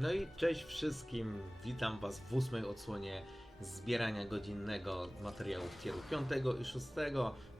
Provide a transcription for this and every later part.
No i cześć wszystkim, witam Was w ósmej odsłonie zbierania godzinnego materiałów tieru 5 i 6.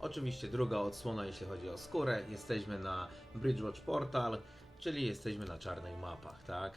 Oczywiście druga odsłona, jeśli chodzi o skórę. Jesteśmy na Bridgewatch Portal, czyli jesteśmy na czarnych mapach, tak?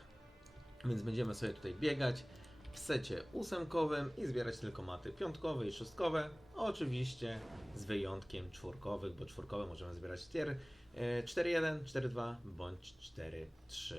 Więc będziemy sobie tutaj biegać w secie ósemkowym i zbierać tylko maty piątkowe i szóstkowe. Oczywiście z wyjątkiem czwórkowych, bo czwórkowe możemy zbierać tier e, 4.1, 4.2 bądź 4.3.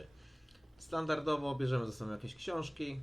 Standardowo bierzemy ze sobą jakieś książki.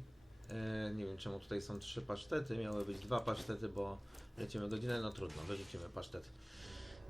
E, nie wiem czemu tutaj są trzy pasztety, miały być dwa pasztety, bo lecimy godzinę, no trudno, wyrzucimy pasztet.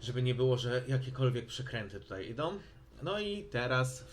Żeby nie było, że jakiekolwiek przekręty tutaj idą. No i teraz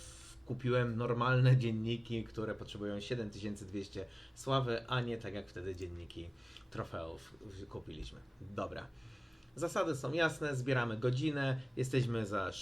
kupiłem normalne dzienniki, które potrzebują 7200 sławy, a nie tak jak wtedy dzienniki trofeów kupiliśmy. Dobra. Zasady są jasne, zbieramy godzinę, jesteśmy za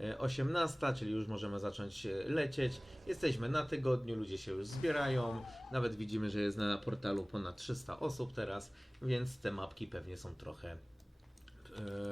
6.18, czyli już możemy zacząć e, lecieć. Jesteśmy na tygodniu, ludzie się już zbierają. Nawet widzimy, że jest na portalu ponad 300 osób teraz, więc te mapki pewnie są trochę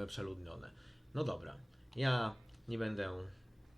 e, przeludnione. No dobra, ja nie będę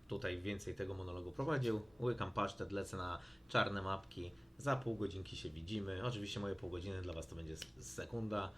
tutaj więcej tego monologu prowadził. Łykam pasztet, lecę na czarne mapki. Za pół godzinki się widzimy. Oczywiście moje pół godziny dla Was to będzie sekunda.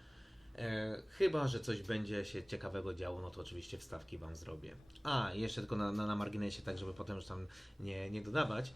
E, chyba, że coś będzie się ciekawego działo, no to oczywiście wstawki Wam zrobię. A, jeszcze tylko na, na, na marginesie, tak żeby potem już tam nie, nie dodawać.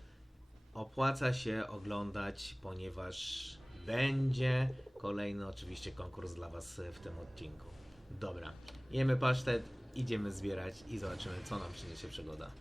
Opłaca się oglądać, ponieważ będzie kolejny oczywiście konkurs dla Was w tym odcinku. Dobra, jemy pasztet, idziemy zbierać i zobaczymy, co nam przyniesie przygoda.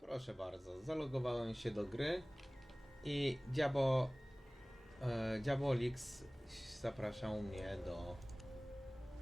Proszę bardzo, zalogowałem się do gry i Diabo, e, Diabolix zapraszał mnie do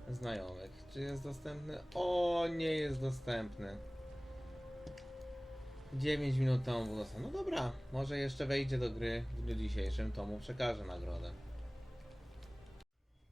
znajomych. Czy jest dostępny? O, nie jest dostępny. 9 minut temu był dostępny. No dobra, może jeszcze wejdzie do gry w dniu dzisiejszym, to mu przekażę nagrodę.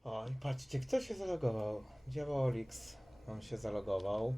O, i patrzcie, kto się zalogował? Diabolix. On się zalogował.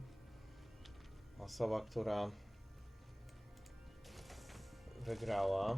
Osoba, która wygrała.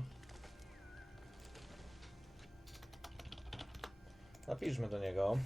Napiszmy do niego.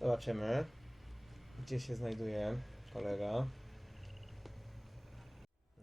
Zobaczymy, gdzie się znajduje kolega.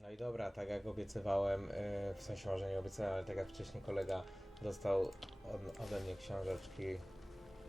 No i dobra, tak jak obiecywałem, yy, w sensie może nie obiecałem, ale tak jak wcześniej kolega dostał od, ode mnie książeczki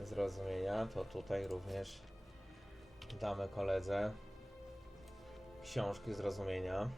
zrozumienia, to tutaj również damy koledze książki zrozumienia.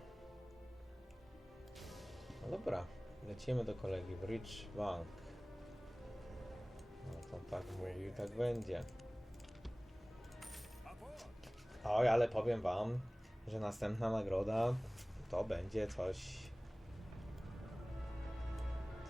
No dobra, lecimy do kolegi Bridge Bank. No to tak mówił, tak będzie. Oj, ale powiem wam, że następna nagroda to będzie coś.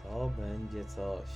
To będzie coś.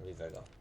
Widzę go.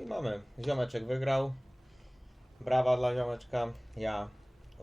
I mamy. Ziomeczek wygrał. Brawa dla ziomeczka. Ja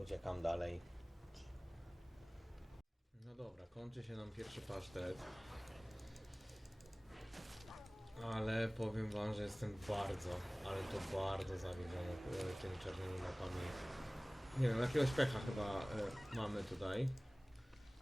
uciekam dalej. No dobra, kończy się nam pierwszy pasztet. Ale powiem wam, że jestem bardzo, ale to bardzo zawiedziony e, tymi czarnymi mapami. Nie wiem, jakiegoś pecha chyba e, mamy tutaj.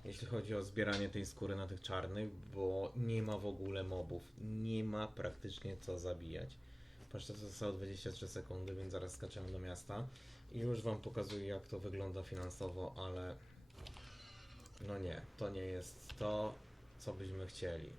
Jeśli chodzi o zbieranie tej skóry na tych czarnych, bo nie ma w ogóle mobów. Nie ma praktycznie co zabijać. Pasztet zostało 23 sekundy, więc zaraz skaczemy do miasta. I już wam pokazuję jak to wygląda finansowo, ale no nie, to nie jest to, co byśmy chcieli.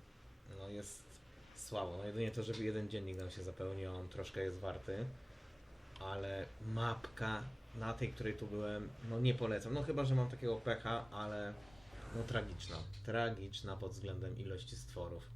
No jest słabo. No jedynie to, żeby jeden dziennik nam się zapełnił, on troszkę jest warty. Ale mapka na tej, której tu byłem, no nie polecam. No chyba, że mam takiego pecha, ale no tragiczna. Tragiczna pod względem ilości stworów.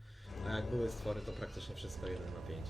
A jak były stwory, to praktycznie wszystko 1 na 5.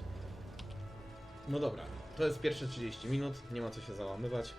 No dobra, to jest pierwsze 30 minut, nie ma co się załamywać.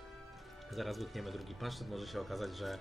Zaraz łykniemy drugi pasztet, może się okazać, że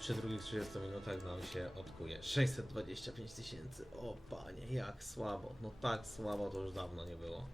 przy drugich 30 minutach nam się odkuje. 625 tysięcy, o panie, jak słabo. No tak słabo to już dawno nie było.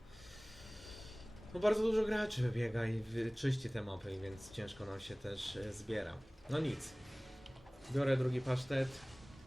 No bardzo dużo graczy wybiega i czyści te mapy, więc ciężko nam się też e, zbiera. No nic. Biorę drugi pasztet,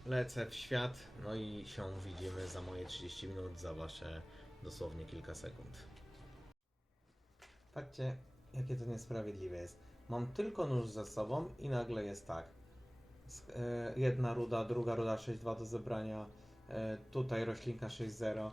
lecę w świat, no i się widzimy za moje 30 minut, za wasze dosłownie kilka sekund. Patrzcie, jakie to niesprawiedliwe jest. Mam tylko nóż ze sobą i nagle jest tak. E, Jedna ruda, druga ruda 6-2 do zebrania, e, tutaj roślinka 6-0,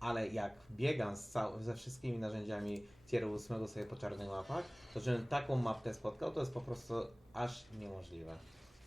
ale jak biegam z cał- ze wszystkimi narzędziami tier 8 sobie po czarnych mapach, to żebym taką mapkę spotkał, to jest po prostu aż niemożliwe.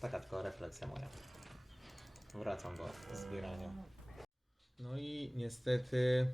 Taka tylko refleksja moja. Wracam do zbierania. No i niestety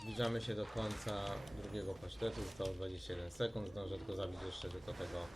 zbliżamy się do końca drugiego pasztetu. Zostało 21 sekund. Zdążę tylko zabić jeszcze tylko tego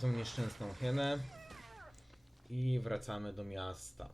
tą nieszczęsną hienę. I wracamy do miasta.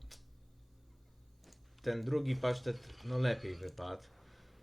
Ten drugi pasztet no lepiej wypadł.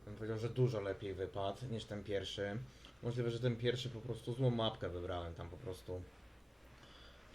Bym powiedział, że dużo lepiej wypadł niż ten pierwszy. Możliwe, że ten pierwszy po prostu złą mapkę wybrałem tam po prostu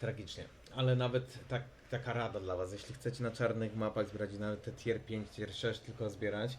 tragicznie. Ale nawet tak, taka rada dla Was, jeśli chcecie na czarnych mapach zbierać i nawet te tier 5, tier 6 tylko zbierać,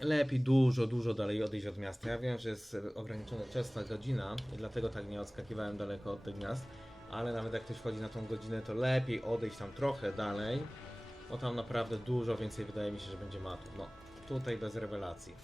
lepiej dużo, dużo dalej odejść od miasta. Ja wiem, że jest ograniczony czas ta godzina i dlatego tak nie odskakiwałem daleko od tych miast, ale nawet jak ktoś wchodzi na tą godzinę, to lepiej odejść tam trochę dalej, bo tam naprawdę dużo więcej wydaje mi się, że będzie matów. No, tutaj bez rewelacji.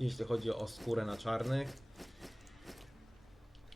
Jeśli chodzi o skórę na czarnych,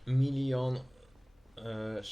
milion e,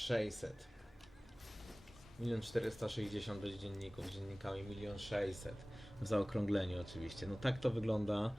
600. Milion 460 bez dzienników, z dziennikami milion 600 w zaokrągleniu oczywiście. No tak to wygląda.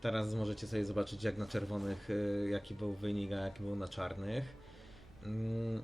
Teraz możecie sobie zobaczyć jak na czerwonych y, jaki był wynik, a jaki był na czarnych. Mm,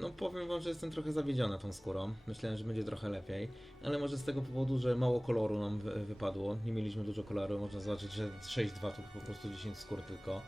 No powiem wam, że jestem trochę zawiedziony tą skórą. Myślałem, że będzie trochę lepiej, ale może z tego powodu, że mało koloru nam wy- wypadło. Nie mieliśmy dużo koloru, można zobaczyć, że 6-2 to po prostu 10 skór tylko,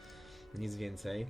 nic więcej.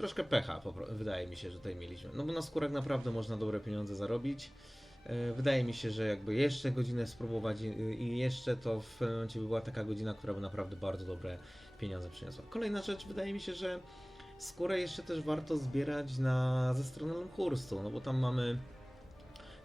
Troszkę pecha, wydaje mi się, że tutaj mieliśmy. No bo na skórach naprawdę można dobre pieniądze zarobić. E, Wydaje mi się, że jakby jeszcze godzinę spróbować i, jeszcze to w momencie by była taka godzina, która by naprawdę bardzo dobre pieniądze przyniosła. Kolejna rzecz, wydaje mi się, że skórę jeszcze też warto zbierać na, ze strony Longhurstu, no bo tam mamy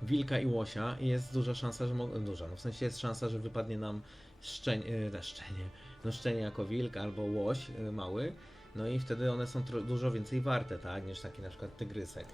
wilka i łosia i jest duża szansa, że duża, no w sensie jest szansa, że wypadnie nam szczeń, e, szczenie, no szczenie jako wilk albo łoś e, mały, no i wtedy one są dużo więcej warte, tak, niż taki na przykład tygrysek.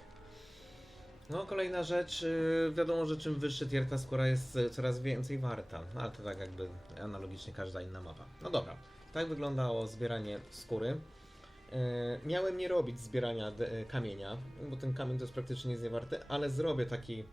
No, kolejna rzecz, yy, wiadomo, że czym wyższy tier ta skóra jest y, coraz więcej warta, no, ale to tak jakby analogicznie każda inna mapa. No dobra, tak wyglądało zbieranie skóry. Yy, miałem nie robić zbierania y, kamienia, bo ten kamień to jest praktycznie nic nie ale zrobię taki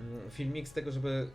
mm, filmik z tego, żeby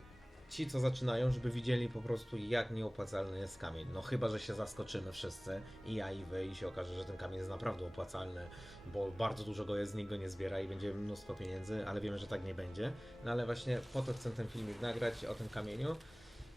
ci, co zaczynają, żeby widzieli po prostu jak nieopłacalny jest kamień. No chyba, że się zaskoczymy wszyscy i ja i wy i się okaże, że ten kamień jest naprawdę opłacalny, bo bardzo dużo go jest, z niego nie zbiera i będzie mnóstwo pieniędzy, ale wiemy, że tak nie będzie. No ale właśnie po to chcę ten filmik nagrać o tym kamieniu,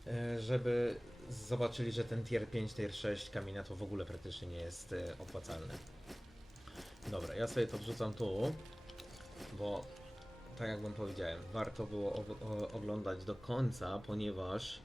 e, żeby zobaczyli, że ten tier 5, tier 6 kamienia to w ogóle praktycznie nie jest e, opłacalny. Dobra, ja sobie to wrzucam tu, bo tak jak wam powiedziałem, warto było oglądać do końca, ponieważ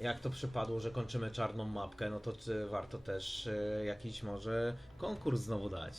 jak to przypadło, że kończymy czarną mapkę, no to czy warto też e, jakiś może konkurs znowu dać.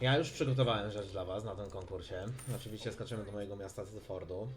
Ja już przygotowałem rzecz dla Was na tym konkursie. Oczywiście skaczymy do mojego miasta Stanfordu.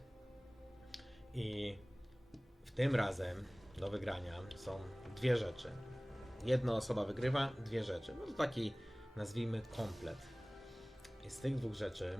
I w tym razem do wygrania są dwie rzeczy. Jedna osoba wygrywa, dwie rzeczy. No to taki, nazwijmy, komplet. I z tych dwóch rzeczy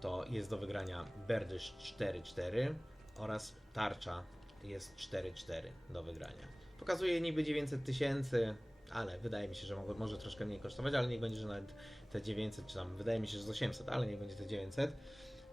to jest do wygrania Berdysz 4-4 oraz tarcza jest 4-4 do wygrania. Pokazuje niby 900 tysięcy, ale wydaje mi się, że może troszkę mniej kosztować, ale niech będzie, że nawet te 900, czy tam wydaje mi się, że z 800, ale niech będzie te 900.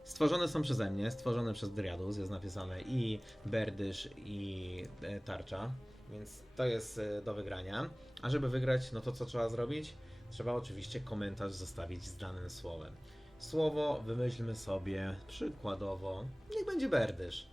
Stworzone są przeze mnie, stworzone przez Driadus, jest napisane i Berdysz i e, tarcza, więc to jest e, do wygrania. A żeby wygrać, no to co trzeba zrobić? Trzeba oczywiście komentarz zostawić z danym słowem. Słowo wymyślmy sobie przykładowo, niech będzie Berdysz.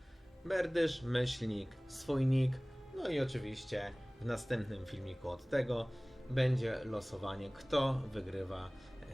Berdysz, myślnik, swój nick, no i oczywiście w następnym filmiku od tego będzie losowanie, kto wygrywa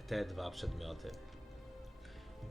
te dwa przedmioty.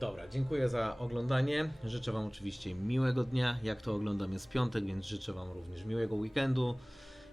Dobra, dziękuję za oglądanie. Życzę Wam oczywiście miłego dnia. Jak to oglądam jest piątek, więc życzę Wam również miłego weekendu.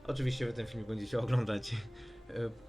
Oczywiście Wy ten filmik będziecie oglądać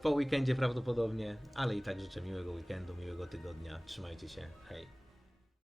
po weekendzie prawdopodobnie, ale i tak życzę miłego weekendu, miłego tygodnia. Trzymajcie się. Hej.